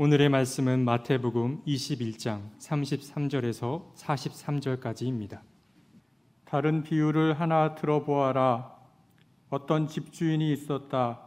오늘의 말씀은 마태복음 21장 33절에서 43절까지입니다. 다른 비유를 하나 들어보아라. 어떤 집주인이 있었다.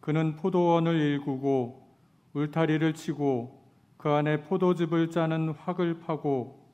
그는 포도원을 일구고 울타리를 치고 그 안에 포도즙을 짜는 확을 파고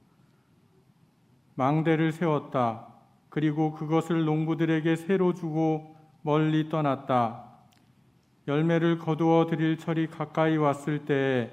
망대를 세웠다. 그리고 그것을 농부들에게 새로 주고 멀리 떠났다. 열매를 거두어 드릴 철이 가까이 왔을 때에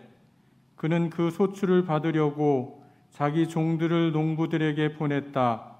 그는 그 소출을 받으려고 자기 종들을 농부들에게 보냈다.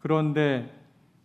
그런데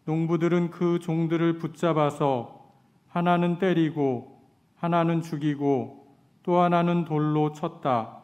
농부들은 그 종들을 붙잡아서 하나는 때리고 하나는 죽이고 또 하나는 돌로 쳤다.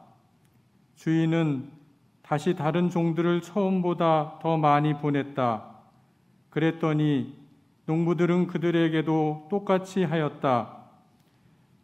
주인은 다시 다른 종들을 처음보다 더 많이 보냈다. 그랬더니 농부들은 그들에게도 똑같이 하였다.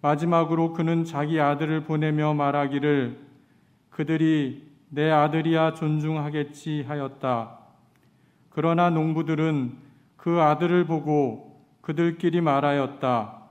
마지막으로 그는 자기 아들을 보내며 말하기를 그들이 내 아들이야 존중하겠지 하였다. 그러나 농부들은 그 아들을 보고 그들끼리 말하였다.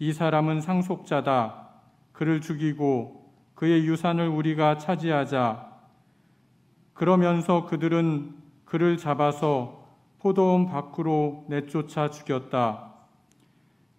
이 사람은 상속자다. 그를 죽이고 그의 유산을 우리가 차지하자. 그러면서 그들은 그를 잡아서 포도원 밖으로 내쫓아 죽였다.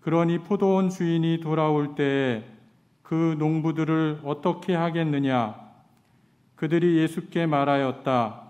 그러니 포도원 주인이 돌아올 때에 그 농부들을 어떻게 하겠느냐? 그들이 예수께 말하였다.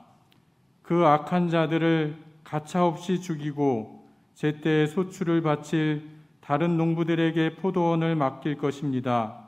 그 악한 자들을 가차없이 죽이고 제때에 소출을 바칠 다른 농부들에게 포도원을 맡길 것입니다.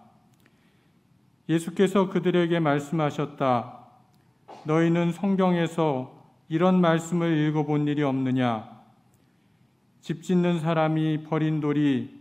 예수께서 그들에게 말씀하셨다. 너희는 성경에서 이런 말씀을 읽어본 일이 없느냐? 집 짓는 사람이 버린 돌이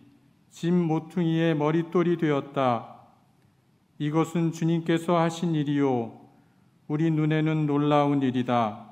집 모퉁이의 머릿돌이 되었다. 이것은 주님께서 하신 일이요. 우리 눈에는 놀라운 일이다.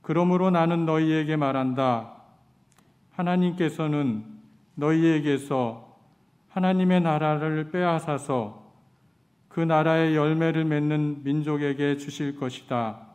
그러므로 나는 너희에게 말한다. 하나님께서는 너희에게서 하나님의 나라를 빼앗아서 그 나라의 열매를 맺는 민족에게 주실 것이다.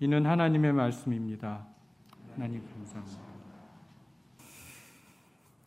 이는 하나님의 말씀입니다. 하나님 감사합니다.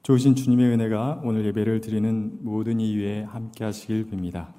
좋으신 주님의 은혜가 오늘 예배를 드리는 모든 이유에 함께 하시길 빕니다.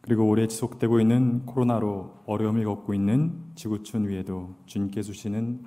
그리고 오래 지속되고 있는 코로나로 어려움을 겪고 있는 지구촌 위에도 주님께 주시는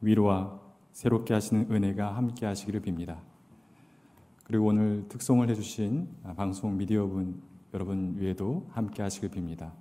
위로와 새롭게 하시는 은혜가 함께 하시기를 빕니다. 그리고 오늘 특송을 해주신 방송 미디어분 여러분 위에도 함께 하시길 빕니다.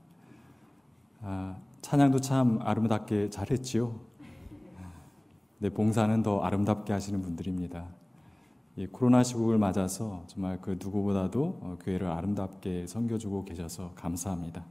아, 찬양도 참 아름답게 잘했지요. 네, 봉사는 더 아름답게 하시는 분들입니다. 이 코로나 시국을 맞아서 정말 그 누구보다도 어, 교회를 아름답게 섬겨주고 계셔서 감사합니다.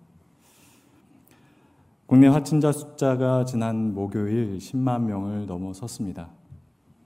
국내 확진자 숫자가 지난 목요일 10만 명을 넘어섰습니다.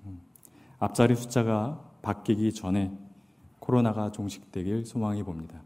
음, 앞자리 숫자가 바뀌기 전에 코로나가 종식되길 소망해 봅니다.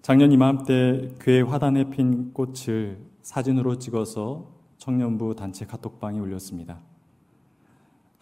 작년 이맘때 교회 화단에 핀 꽃을 사진으로 찍어서 청년부 단체 카톡방에 올렸습니다.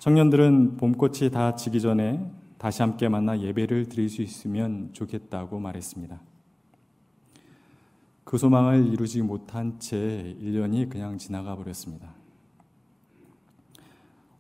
청년들은 봄꽃이 다 지기 전에 다시 함께 만나 예배를 드릴 수 있으면 좋겠다고 말했습니다. 그 소망을 이루지 못한 채 1년이 그냥 지나가 버렸습니다.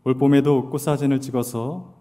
올 봄에도 꽃사진을 찍어서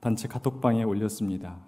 단체 카톡방에 올렸습니다.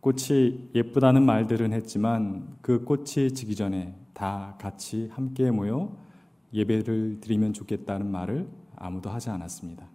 꽃이 예쁘다는 말들은 했지만 그 꽃이 지기 전에 다 같이 함께 모여 예배를 드리면 좋겠다는 말을 아무도 하지 않았습니다.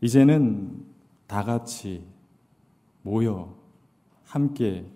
이제는 다 같이 모여 함께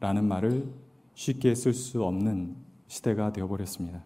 라는 말을 쉽게 쓸 수 없는 시대가 되어버렸습니다.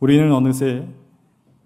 우리는 어느새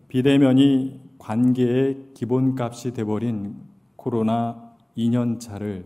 비대면이 관계의 기본값이 되어버린 코로나 2년차를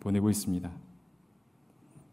보내고 있습니다.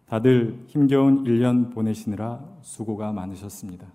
다들 힘겨운 1년 보내시느라 수고가 많으셨습니다.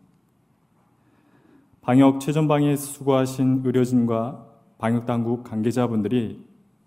방역 최전방에 수고하신 의료진과 방역당국 관계자분들이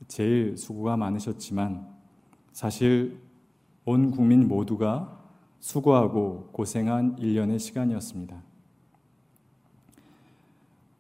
제일 수고가 많으셨지만 사실 온 국민 모두가 수고하고 고생한 1년의 시간이었습니다.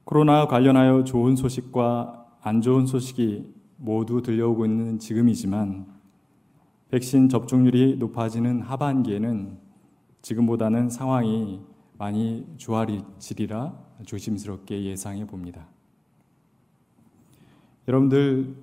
코로나 관련하여 좋은 소식과 안 좋은 소식이 모두 들려오고 있는 지금이지만 백신 접종률이 높아지는 하반기에는 지금보다는 상황이 많이 좋아지리라 조심스럽게 예상해 봅니다. 여러분들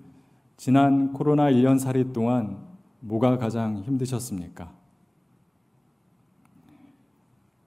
지난 코로나 1년 살이 동안 뭐가 가장 힘드셨습니까?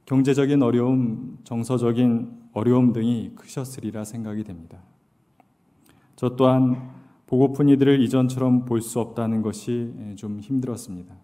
경제적인 어려움, 정서적인 어려움 등이 크셨으리라 생각이 됩니다. 저 또한 보고픈 이들을 이전처럼 볼 수 없다는 것이 좀 힘들었습니다.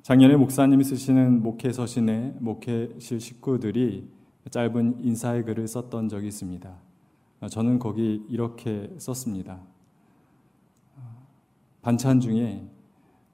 작년에 목사님이 쓰시는 목회 서신에 목회실 식구들이 짧은 인사의 글을 썼던 적이 있습니다. 저는 거기 이렇게 썼습니다. 반찬 중에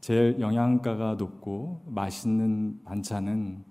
제일 영양가가 높고 맛있는 반찬은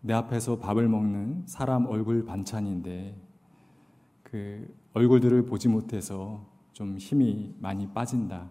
내 앞에서 밥을 먹는 사람 얼굴 반찬인데 그 얼굴들을 보지 못해서 좀 힘이 많이 빠진다.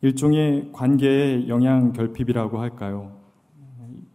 일종의 관계의 영향 결핍이라고 할까요?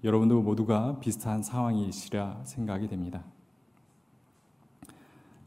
여러분도 모두가 비슷한 상황이시라 생각이 됩니다.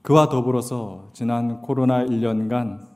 그와 더불어서 지난 코로나 1년간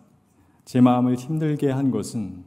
제 마음을 힘들게 한 것은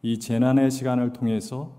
이 재난의 시간을 통해서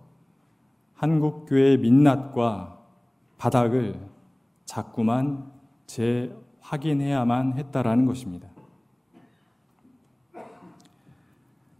한국교회의 민낯과 바닥을 자꾸만 재확인해야만 했다라는 것입니다.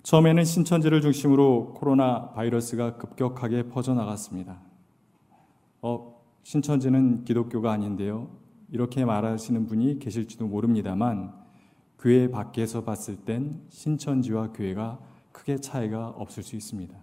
처음에는 신천지를 중심으로 코로나 바이러스가 급격하게 퍼져나갔습니다. 어, 신천지는 기독교가 아닌데요. 이렇게 말하시는 분이 계실지도 모릅니다만, 교회 밖에서 봤을 땐 신천지와 교회가 크게 차이가 없을 수 있습니다.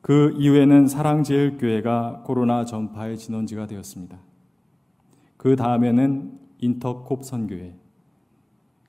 그 이후에는 사랑제일교회가 코로나 전파의 진원지가 되었습니다. 그 다음에는 인터콥 선교회,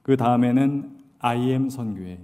그 다음에는 IM 선교회,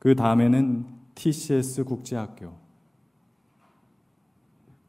그 다음에는 TCS 국제학교,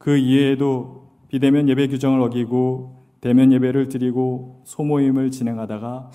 그 이외에도 비대면 예배 규정을 어기고 대면 예배를 드리고 소모임을 진행하다가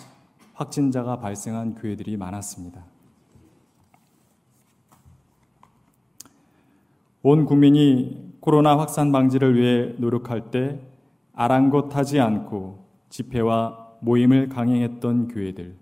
확진자가 발생한 교회들이 많았습니다. 온 국민이 코로나 확산 방지를 위해 노력할 때 아랑곳하지 않고 집회와 모임을 강행했던 교회들.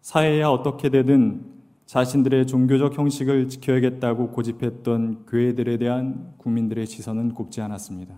사회야 어떻게 되든 자신들의 종교적 형식을 지켜야겠다고 고집했던 교회들에 대한 국민들의 시선은 곱지 않았습니다.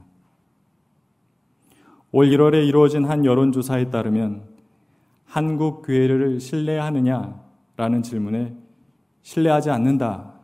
올 1월에 이루어진 한 여론조사에 따르면 한국 교회를 신뢰하느냐라는 질문에 신뢰하지 않는다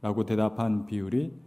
라고 대답한 비율이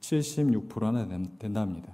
76%나 된답니다.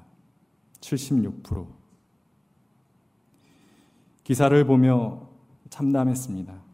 76%. 기사를 보며 참담했습니다.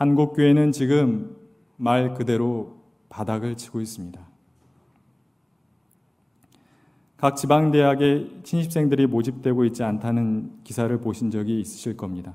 한국교회는 지금 말 그대로 바닥을 치고 있습니다. 각 지방대학에 신입생들이 모집되고 있지 않다는 기사를 보신 적이 있으실 겁니다.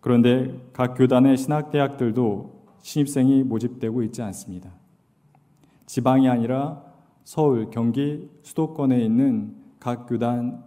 그런데 각 교단의 신학대학들도 신입생이 모집되고 있지 않습니다. 지방이 아니라 서울, 경기, 수도권에 있는 각 교단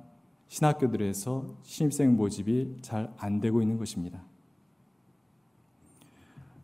신학교들에서 신입생 모집이 잘 안 되고 있는 것입니다.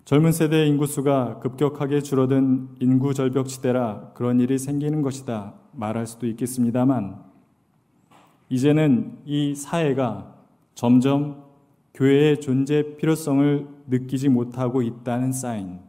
젊은 세대의 인구수가 급격하게 줄어든 인구 절벽 시대라 그런 일이 생기는 것이다 말할 수도 있겠습니다만 이제는 이 사회가 점점 교회의 존재 필요성을 느끼지 못하고 있다는 사인.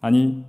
아니,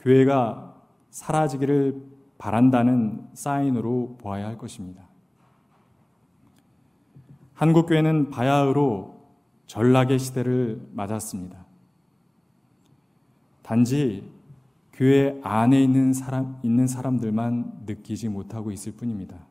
교회가 사라지기를 바란다는 사인으로 보아야 할 것입니다. 한국교회는 바야흐로 전락의 시대를 맞았습니다. 단지 교회 안에 있는 사람, 있는 사람들만 느끼지 못하고 있을 뿐입니다.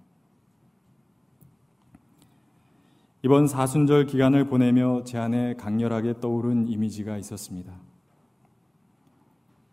이번 사순절 기간을 보내며 제 안에 강렬하게 떠오른 이미지가 있었습니다.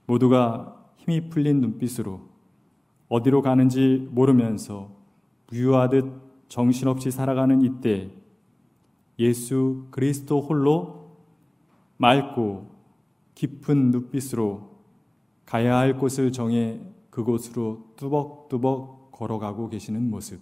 모두가 힘이 풀린 눈빛으로 어디로 가는지 모르면서 부유하듯 정신없이 살아가는 이때 예수 그리스도 홀로 맑고 깊은 눈빛으로 가야 할 곳을 정해 그곳으로 뚜벅뚜벅 걸어가고 계시는 모습.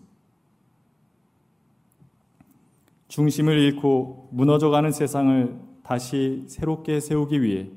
중심을 잃고 무너져가는 세상을 다시 새롭게 세우기 위해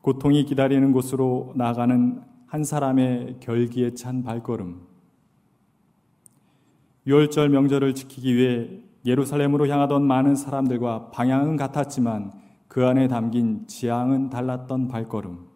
고통이 기다리는 곳으로 나아가는 한 사람의 결기에 찬 발걸음. 6월절 명절을 지키기 위해 예루살렘으로 향하던 많은 사람들과 방향은 같았지만 그 안에 담긴 지향은 달랐던 발걸음.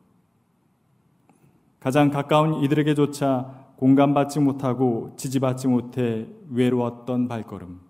가장 가까운 이들에게조차 공감받지 못하고 지지받지 못해 외로웠던 발걸음.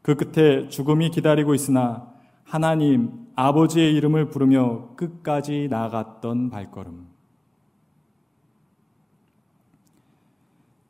그 끝에 죽음이 기다리고 있으나 하나님 아버지의 이름을 부르며 끝까지 나갔던 발걸음.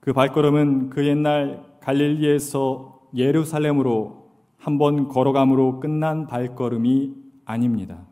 그 발걸음은 그 옛날 갈릴리에서 예루살렘으로 한 번 걸어감으로 끝난 발걸음이 아닙니다.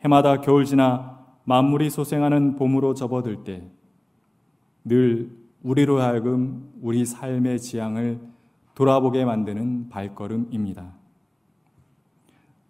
해마다 겨울 지나 만물이 소생하는 봄으로 접어들 때 늘 우리로 하여금 우리 삶의 지향을 돌아보게 만드는 발걸음입니다.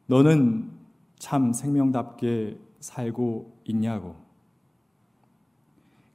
너는 참 생명답게 살고 있냐고.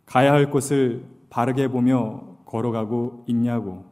가야 할 곳을 바르게 보며 걸어가고 있냐고.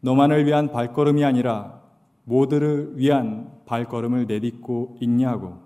너만을 위한 발걸음이 아니라 모두를 위한 발걸음을 내딛고 있냐고.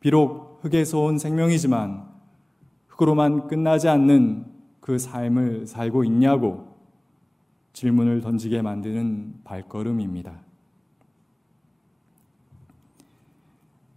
비록 흙에서 온 생명이지만 흙으로만 끝나지 않는 그 삶을 살고 있냐고 질문을 던지게 만드는 발걸음입니다.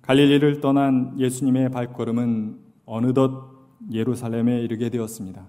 갈릴리를 떠난 예수님의 발걸음은 어느덧 예루살렘에 이르게 되었습니다.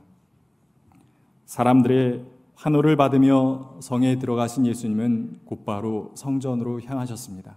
사람들의 환호를 받으며 성에 들어가신 예수님은 곧바로 성전으로 향하셨습니다.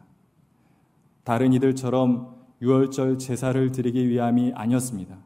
다른 이들처럼 유월절 제사를 드리기 위함이 아니었습니다.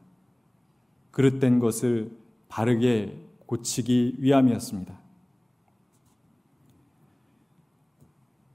그릇된 것을 바르게 고치기 위함이었습니다.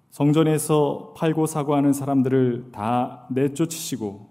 성전에서 팔고 사고 하는 사람들을 다 내쫓으시고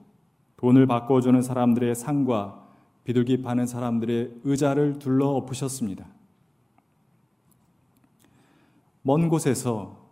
돈을 바꿔주는 사람들의 상과 비둘기 파는 사람들의 의자를 둘러 엎으셨습니다. 먼 곳에서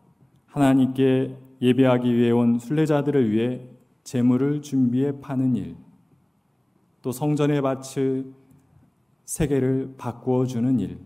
하나님께 예배하기 위해 온 순례자들을 위해 재물을 준비해 파는 일, 또 성전에 바칠 세계를 바꾸어 주는 일.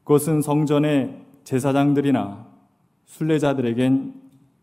그것은 성전의 제사장들이나 순례자들에겐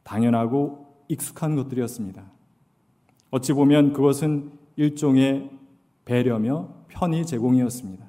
당연하고 익숙한 것들이었습니다. 어찌 보면 그것은 일종의 배려며 편의 제공이었습니다.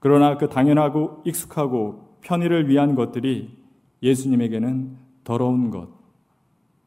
그러나 그 당연하고 익숙하고 편의를 위한 것들이 예수님에게는 더러운 것,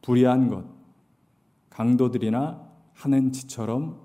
불의한 것, 강도들이나 하는 짓처럼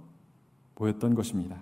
보였던 것입니다.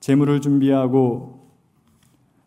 재물을 준비하고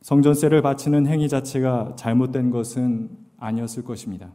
성전세를 바치는 행위 자체가 잘못된 것은 아니었을 것입니다.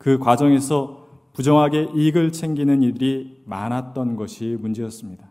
그 과정에서 부정하게 이익을 챙기는 일이 많았던 것이 문제였습니다.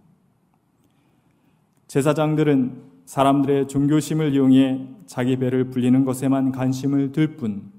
제사장들은 사람들의 종교심을 이용해 자기 배를 불리는 것에만 관심을 들 뿐,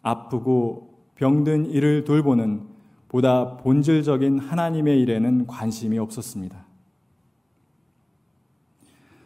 아프고 병든 이를 돌보는 보다 본질적인 하나님의 일에는 관심이 없었습니다.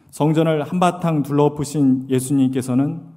성전을 한바탕 둘러푸신 예수님께서는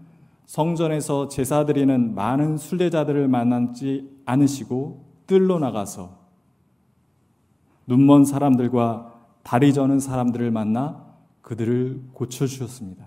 성전에서 제사 드리는 많은 순례자들을 만나지 않으시고 뜰로 나가서 눈먼 사람들과 다리 저는 사람들을 만나 그들을 고쳐주셨습니다.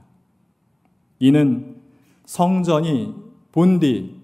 이는 성전이 본디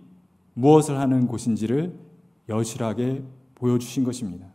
무엇을 하는 곳인지를 여실하게 보여주신 것입니다.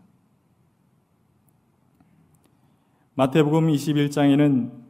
마태복음 21장에는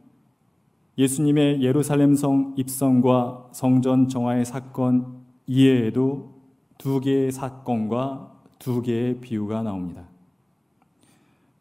예수님의 예루살렘 성 입성과 성전 정화의 사건 이외에도 두 개의 사건과 두 개의 비유가 나옵니다.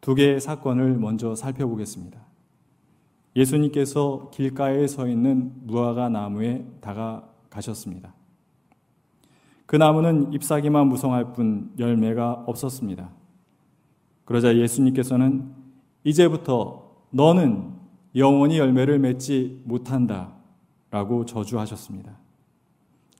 두 개의 사건을 먼저 살펴보겠습니다. 예수님께서 길가에 서 있는 무화과 나무에 다가가셨습니다. 그 나무는 잎사귀만 무성할 뿐 열매가 없었습니다. 그러자 예수님께서는 이제부터 너는 영원히 열매를 맺지 못한다 라고 저주하셨습니다.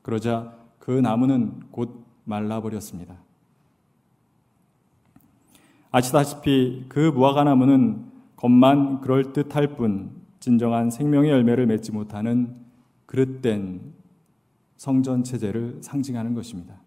그러자 그 나무는 곧 말라버렸습니다. 아시다시피 그 무화과 나무는 겉만 그럴듯할 뿐 진정한 생명의 열매를 맺지 못하는 그릇된 성전 체제를 상징하는 것입니다.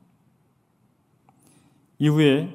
이후에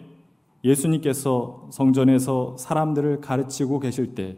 예수님께서 성전에서 사람들을 가르치고 계실 때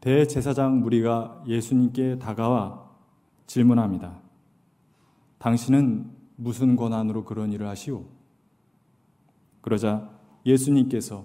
대제사장 무리가 예수님께 다가와 질문합니다. 당신은 무슨 권한으로 그런 일을 하시오? 그러자 예수님께서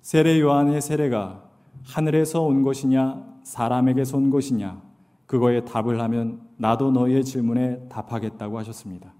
세례 요한의 세례가 하늘에서 온 것이냐 사람에게서 온 것이냐 그거에 답을 하면 나도 너희의 질문에 답하겠다고 하셨습니다.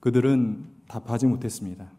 그들은 답하지 못했습니다.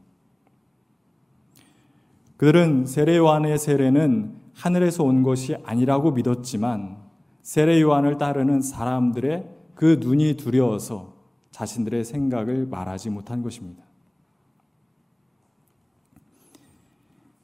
그들은 세례 요한의 세례는 하늘에서 온 것이 아니라고 믿었지만 세례 요한을 따르는 사람들의 그 눈이 두려워서 자신들의 생각을 말하지 못한 것입니다.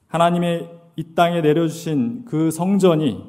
하나님의 이 땅에 내려주신 그 성전이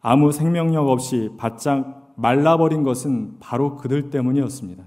아무 생명력 없이 바짝 말라버린 것은 바로 그들 때문이었습니다.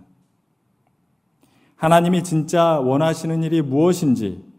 하나님이 진짜 원하시는 일이 무엇인지,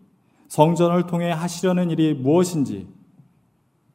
성전을 통해 하시려는 일이 무엇인지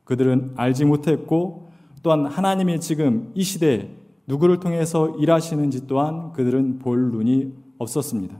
그들은 알지 못했고 또한 하나님이 지금 이 시대에 누구를 통해서 일하시는지 또한 그들은 볼 눈이 없었습니다.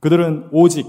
그들은 오직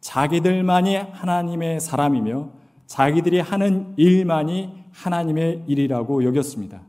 자기들만이 하나님의 사람이며 자기들이 하는 일만이 하나님의 일이라고 여겼습니다.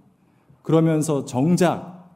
그러면서 정작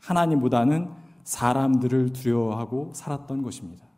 하나님보다는 사람들을 두려워하고 살았던 것입니다.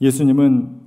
예수님은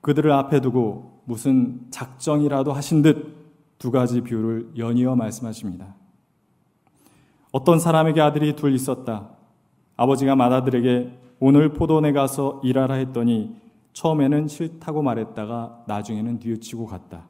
그들을 앞에 두고 무슨 작정이라도 하신 듯 두 가지 비유를 연이어 말씀하십니다. 어떤 사람에게 아들이 둘 있었다. 아버지가 맏아들에게 오늘 포도원에 가서 일하라 했더니 처음에는 싫다고 말했다가 나중에는 뉘우치고 갔다.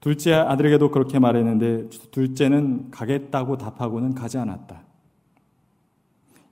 둘째 아들에게도 그렇게 말했는데 둘째는 가겠다고 답하고는 가지 않았다.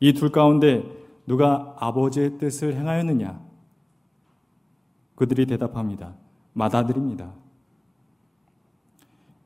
이 둘 가운데 누가 아버지의 뜻을 행하였느냐? 그들이 대답합니다. 맏아들입니다.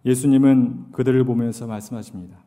예수님은 그들을 보면서 말씀하십니다.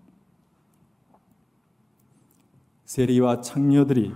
세리와 창녀들이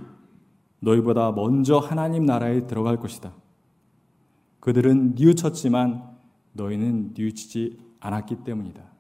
너희보다 먼저 하나님 나라에 들어갈 것이다. 그들은 뉘우쳤지만 너희는 뉘우치지 않았기 때문이다.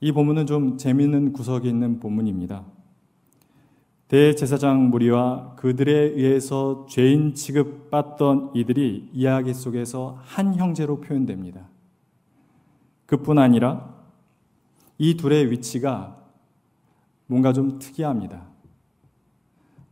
이 본문은 좀 재미있는 구석이 있는 본문입니다. 대제사장 무리와 그들에 의해서 죄인 취급받던 이들이 이야기 속에서 한 형제로 표현됩니다. 그뿐 아니라 이 둘의 위치가 뭔가 좀 특이합니다.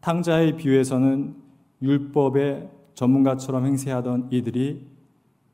탕자의 비유에서는 율법의 전문가처럼 행세하던 이들이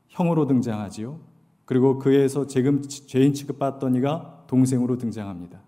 형으로 등장하지요. 그리고 그에서 죄인 취급받던 이가 동생으로 등장합니다.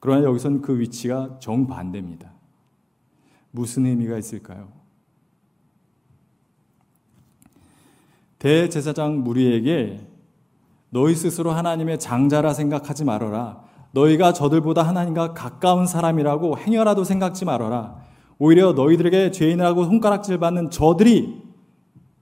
그러나 여기선 그 위치가 정반대입니다. 무슨 의미가 있을까요? 대제사장 무리에게 너희 스스로 하나님의 장자라 생각하지 말아라. 너희가 저들보다 하나님과 가까운 사람이라고 행여라도 생각지 말아라. 오히려 너희들에게 죄인이라고 손가락질 받는 저들이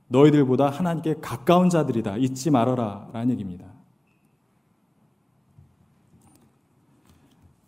너희들보다 하나님께 가까운 자들이다. 잊지 말아라. 라는 얘기입니다.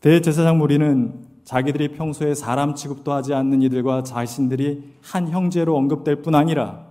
대제사장 무리는 자기들이 평소에 사람 취급도 하지 않는 이들과 자신들이 한 형제로 언급될 뿐 아니라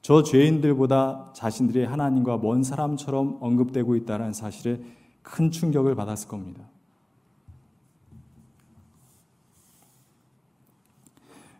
저 죄인들보다 자신들이 하나님과 먼 사람처럼 언급되고 있다는 사실에 큰 충격을 받았을 겁니다.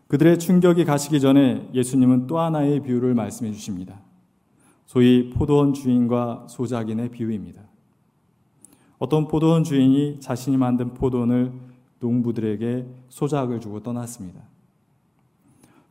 그들의 충격이 가시기 전에 예수님은 또 하나의 비유를 말씀해 주십니다. 소위 포도원 주인과 소작인의 비유입니다. 어떤 포도원 주인이 자신이 만든 포도원을 농부들에게 소작을 주고 떠났습니다.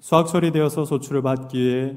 수확철이 되어서 소출을 받기 위해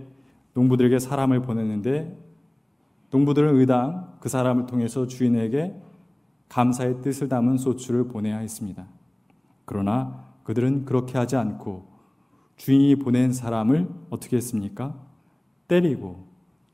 농부들에게 사람을 보냈는데 농부들은 의당 그 사람을 통해서 주인에게 감사의 뜻을 담은 소출을 보내야 했습니다. 그러나 그들은 그렇게 하지 않고 주인이 보낸 사람을 어떻게 했습니까? 때리고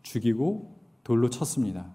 죽이고 돌로 쳤습니다.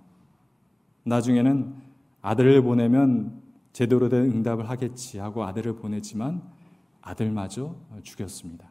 나중에는 아들을 보내면 제대로 된 응답을 하겠지 하고 아들을 보냈지만 아들마저 죽였습니다.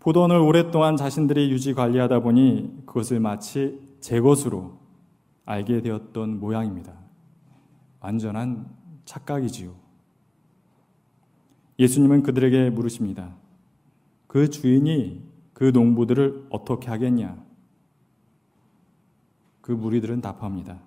포도원을 오랫동안 자신들이 유지 관리하다 보니 그것을 마치 제 것으로 알게 되었던 모양입니다. 완전한 착각이지요. 예수님은 그들에게 물으십니다. 그 주인이 그 농부들을 어떻게 하겠냐? 그 무리들은 답합니다.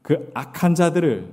그 악한 자들을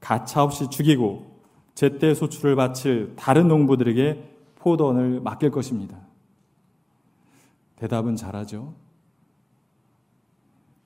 가차없이 죽이고 제때 소출을 바칠 다른 농부들에게 포도원을 맡길 것입니다. 대답은 잘하죠.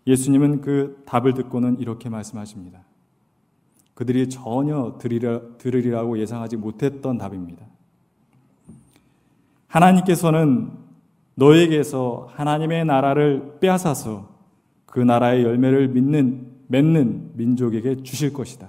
예수님은 그 답을 듣고는 이렇게 말씀하십니다. 그들이 전혀 들으리라, 들으리라고 예상하지 못했던 답입니다. 하나님께서는 너에게서 하나님의 나라를 빼앗아서 그 나라의 열매를 믿는 맺는 민족에게 주실 것이다.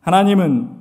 하나님은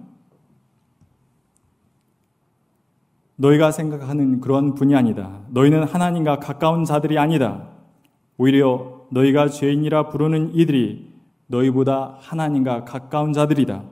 너희가 생각하는 그런 분이 아니다. 너희는 하나님과 가까운 자들이 아니다. 오히려 너희가 죄인이라 부르는 이들이 너희보다 하나님과 가까운 자들이다.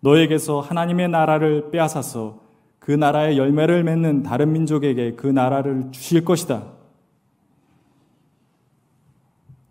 너에게서 하나님의 나라를 빼앗아서 그 나라의 열매를 맺는 다른 민족에게 그 나라를 주실 것이다.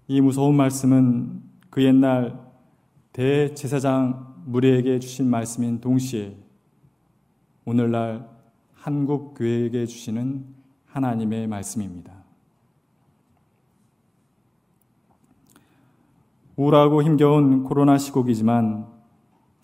이 무서운 말씀은 그 옛날 대제사장 무리에게 주신 말씀인 동시에 오늘날 한국 교회에게 주시는 하나님의 말씀입니다. 우울하고 힘겨운 코로나 시국이지만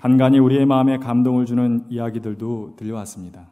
간간히 우리의 마음에 감동을 주는 이야기들도 들려왔습니다.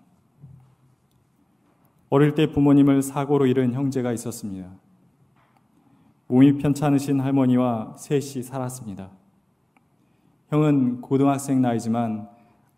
어릴 때 부모님을 사고로 잃은 형제가 있었습니다. 몸이 편찮으신 할머니와 셋이 살았습니다. 형은 고등학생 나이지만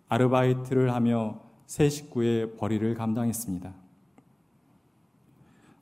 아르바이트를 하며 세 식구의 벌이를 감당했습니다.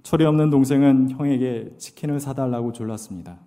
철이 없는 동생은 형에게 치킨을 사달라고 졸랐습니다.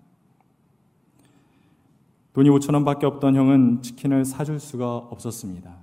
돈이 5천 원밖에 없던 형은 치킨을 사줄 수가 없었습니다.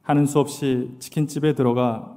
하는 수 없이 치킨집에 들어가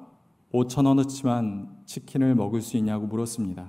5천 원어치만 치킨을 먹을 수 있냐고 물었습니다.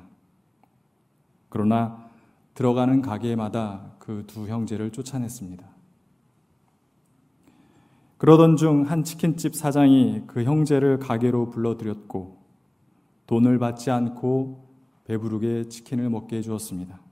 그러나 들어가는 가게마다 그 두 형제를 쫓아냈습니다. 그러던 중 한 치킨집 사장이 그 형제를 가게로 불러들였고 돈을 받지 않고 배부르게 치킨을 먹게 해주었습니다.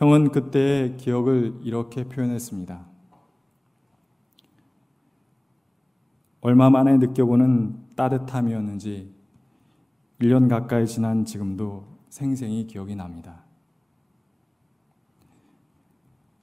형은 그때의 기억을 이렇게 표현했습니다. 얼마 만에 느껴보는 따뜻함이었는지 1년 가까이 지난 지금도 생생히 기억이 납니다.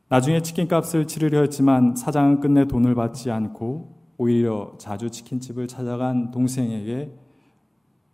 나중에 치킨값을 치르려 했지만 사장은 끝내 돈을 받지 않고 오히려 자주 치킨집을 찾아간 동생에게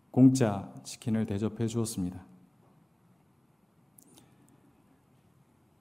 공짜 치킨을 대접해 주었습니다.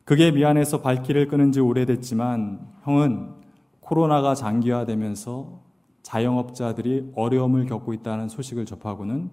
그게 미안해서 발길을 끄는 지 오래됐지만 형은 코로나가 장기화되면서 자영업자들이 어려움을 겪고 있다는 소식을 접하고는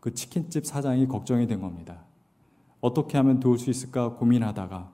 그 치킨집 사장이 걱정이 된 겁니다. 어떻게 하면 도울 수 있을까 고민하다가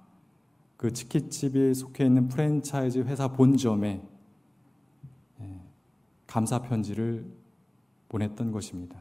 그 치킨집이 속해 있는 프랜차이즈 회사 본점에 예, 감사 편지를 보냈던 것입니다.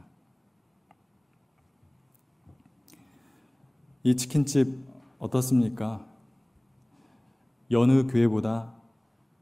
이 치킨집 어떻습니까? 여느 교회보다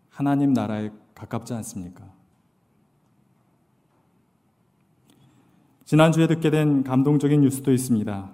하나님 나라에 가깝지 않습니까? 지난주에 듣게 된 감동적인 뉴스도 있습니다.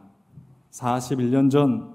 41년 전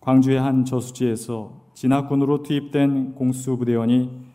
광주의 한 저수지에서 진학군으로 투입된 공수부대원이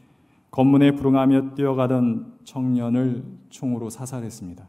검문에 불응하며 뛰어가던 청년을 총으로 사살했습니다.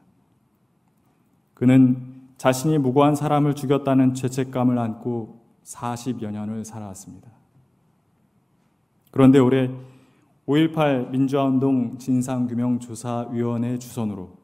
그는 자신이 무고한 사람을 죽였다는 죄책감을 안고 40여 년을 살아왔습니다. 그런데 올해 5.18 민주화운동 진상규명조사위원회 주선으로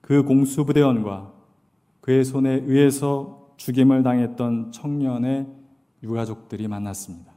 그 공수부대원과 그의 손에 의해서 죽임을 당했던 청년의 유가족들이 만났습니다.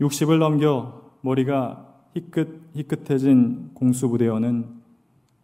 60을 넘겨 머리가 희끗, 희끗해진 공수부대원은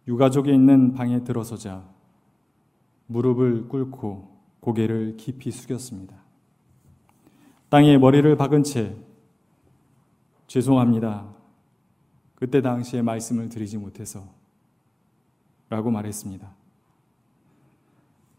유가족이 있는 방에 들어서자 무릎을 꿇고 고개를 깊이 숙였습니다. 땅에 머리를 박은 채 죄송합니다. 그때 당시에 말씀을 드리지 못해서 라고 말했습니다.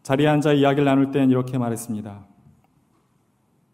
자리에 앉아 이야기를 나눌 땐 이렇게 말했습니다.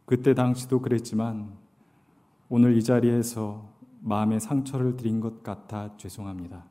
그때 당시도 그랬지만 오늘 이 자리에서 마음의 상처를 드린 것 같아 죄송합니다.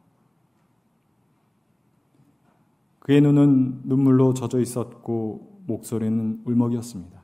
그의 눈은 눈물로 젖어 있었고 목소리는 울먹이었습니다.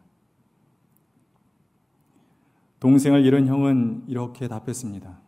동생을 잃은 형은 이렇게 답했습니다.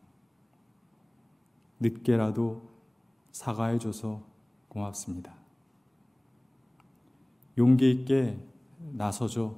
늦게라도 사과해줘서 고맙습니다. 용기 있게 나서줘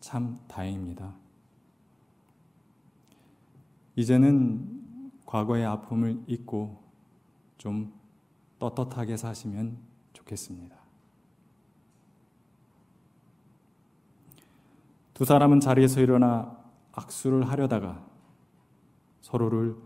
참 다행입니다. 이제는 과거의 아픔을 잊고 좀 떳떳하게 사시면 좋겠습니다. 두 사람은 자리에서 일어나 악수를 하려다가 서로를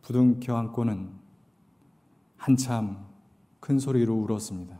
부둥켜 안고는 한참 큰 소리로 울었습니다.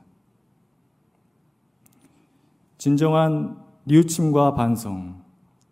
진정한 뉘우침과 반성,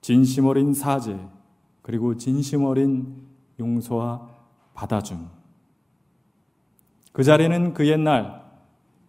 진심 어린 사죄, 그리고 진심 어린 용서와 받아줌. 그 자리는 그 옛날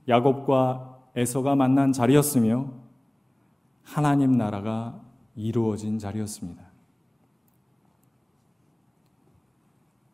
야곱과 에서가 만난 자리였으며 하나님 나라가 이루어진 자리였습니다.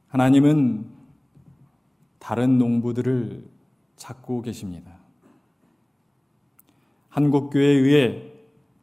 하나님은 다른 농부들을 찾고 계십니다. 한국교회에 의해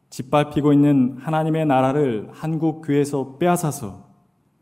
짓밟히고 있는 하나님의 나라를 한국교회에서 빼앗아서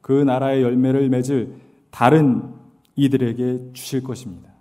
그 나라의 열매를 맺을 다른 이들에게 주실 것입니다.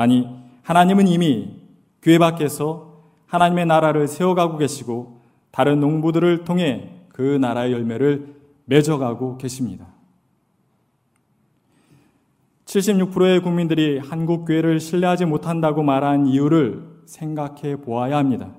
아니, 하나님은 이미 교회 밖에서 하나님의 나라를 세워가고 계시고 다른 농부들을 통해 그 나라의 열매를 맺어가고 계십니다. 76%의 국민들이 한국 교회를 신뢰하지 못한다고 말한 이유를 생각해 보아야 합니다.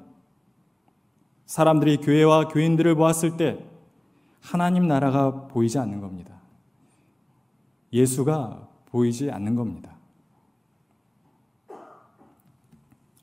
사람들이 교회와 교인들을 보았을 때 하나님 나라가 보이지 않는 겁니다. 예수가 보이지 않는 겁니다.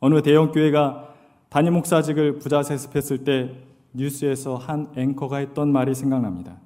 어느 대형 교회가 담임 목사직을 부자 세습했을 때 뉴스에서 한 앵커가 했던 말이 생각납니다.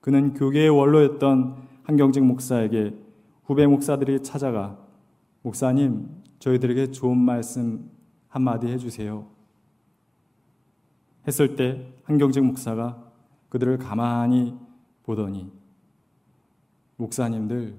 그는 교계의 원로였던 한경직 목사에게 후배 목사들이 찾아가 목사님 저희들에게 좋은 말씀 한마디 해주세요. 했을 때 한경직 목사가 그들을 가만히 보더니 목사님들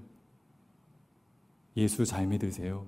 예수 잘 믿으세요.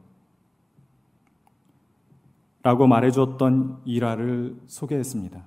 라고 말해주었던 일화를 소개했습니다.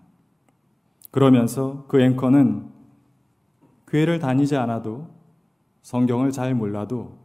그러면서 그 앵커는 교회를 다니지 않아도 성경을 잘 몰라도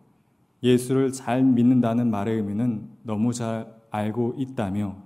예수를 잘 믿는다는 말의 의미는 너무 잘 알고 있다며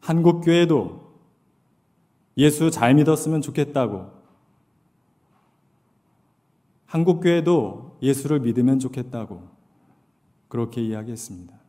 한국 교회도 예수 잘 믿었으면 좋겠다고 한국 교회도 예수를 믿으면 좋겠다고 그렇게 이야기했습니다.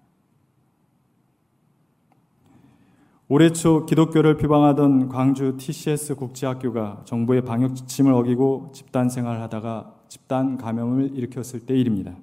올해 초 기독교를 비방하던 광주 TCS 국제학교가 정부의 방역 지침을 어기고 집단 생활하다가 집단 감염을 일으켰을 때 일입니다.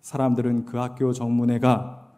사람들은 그 학교 정문에가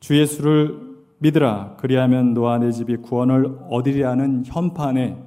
주 예수를 믿으라 그리하면 너와 내 집이 구원을 얻으리라는 현판에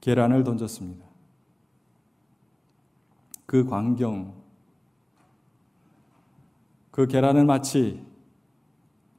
계란을 던졌습니다. 그 광경 그 계란은 마치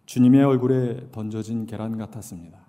주님의 얼굴에 던져진 계란 같았습니다.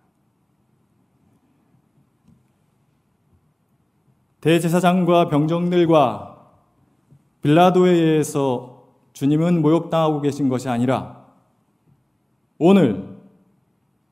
대제사장과 병정들과 빌라도에 의해서 주님은 모욕당하고 계신 것이 아니라 오늘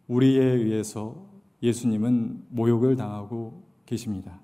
우리에 의해서 예수님은 모욕을 당하고 계십니다.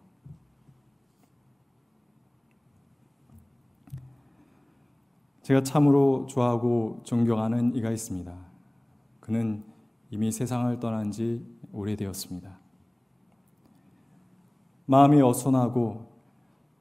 제가 참으로 좋아하고 존경하는 이가 있습니다. 그는 이미 세상을 떠난 지 오래되었습니다. 마음이 어선하고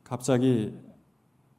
갑자기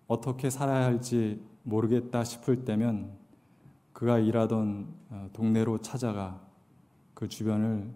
어떻게 살아야 할지 모르겠다 싶을 때면 그가 일하던 어, 동네로 찾아가 그 주변을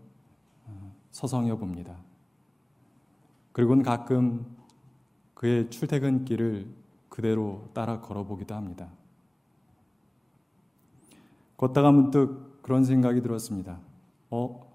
어, 서성여 봅니다. 그리고는 가끔 그의 출퇴근길을 그대로 따라 걸어보기도 합니다. 걷다가 문득 그런 생각이 들었습니다. 어,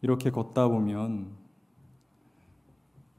이렇게 걷다 보면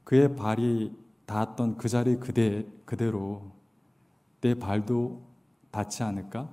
그의 발이 닿았던 그 자리 그대, 그대로 내 발도 닿지 않을까?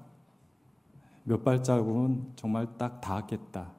몇 발자국은 정말 딱 닿았겠다.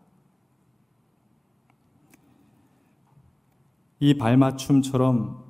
이 발맞춤처럼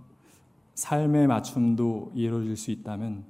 삶의 맞춤도 이루어질 수 있다면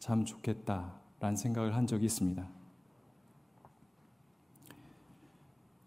참 좋겠다라는 생각을 한 적이 있습니다.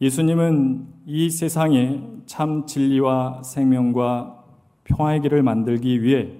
예수님은 이 세상에 참 진리와 생명과 평화의 길을 만들기 위해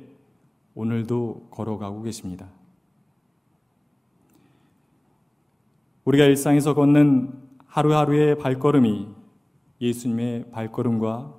오늘도 걸어가고 계십니다. 우리가 일상에서 걷는 하루하루의 발걸음이 예수님의 발걸음과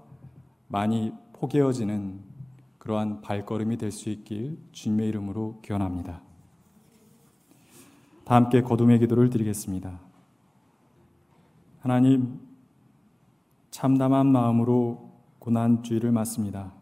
많이 포개어지는 그러한 발걸음이 될 수 있길 주님의 이름으로 기원합니다. 다 함께 거둠의 기도를 드리겠습니다. 하나님, 참담한 마음으로 고난주의를 맞습니다.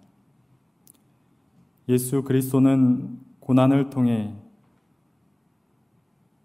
예수 그리스도는 고난을 통해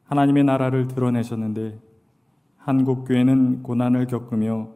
하나님의 나라를 드러내셨는데 한국 교회는 고난을 겪으며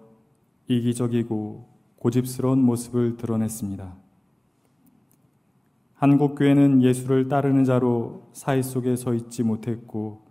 이기적이고 고집스러운 모습을 드러냈습니다. 한국 교회는 예수를 따르는 자로 사회 속에 서 있지 못했고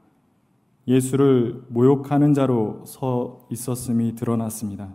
예수를 모욕하는 자로 서 있었음이 드러났습니다.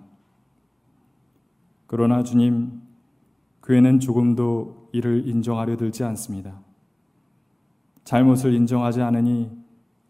그러나 주님, 교회는 조금도 이를 인정하려 들지 않습니다. 잘못을 인정하지 않으니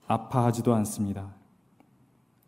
아파하지도 않습니다.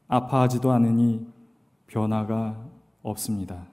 아파하지도 않으니 변화가 없습니다.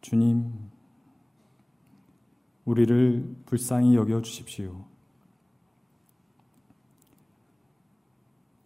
주님, 우리를 불쌍히 여겨 주십시오.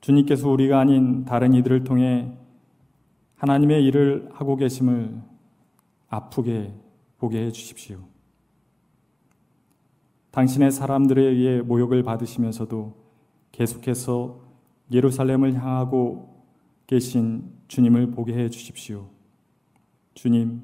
주님께서 우리가 아닌 다른 이들을 통해 하나님의 일을 하고 계심을 아프게 보게 해 주십시오. 당신의 사람들에 의해 모욕을 받으시면서도 계속해서 예루살렘을 향하고 계신 주님을 보게 해 주십시오. 주님,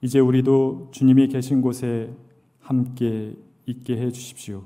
이제 우리도 주님이 계신 곳에 함께 있게 해 주십시오.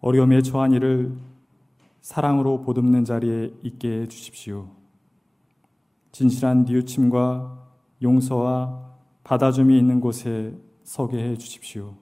어려움에 처한 이를 사랑으로 보듬는 자리에 있게 해 주십시오. 진실한 뉘우침과 용서와 받아줌이 있는 곳에 서게 해 주십시오.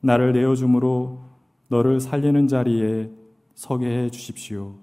나를 내어줌으로 너를 살리는 자리에 서게 해 주십시오.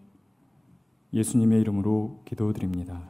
예수님의 이름으로 기도드립니다.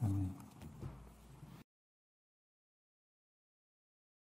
아멘.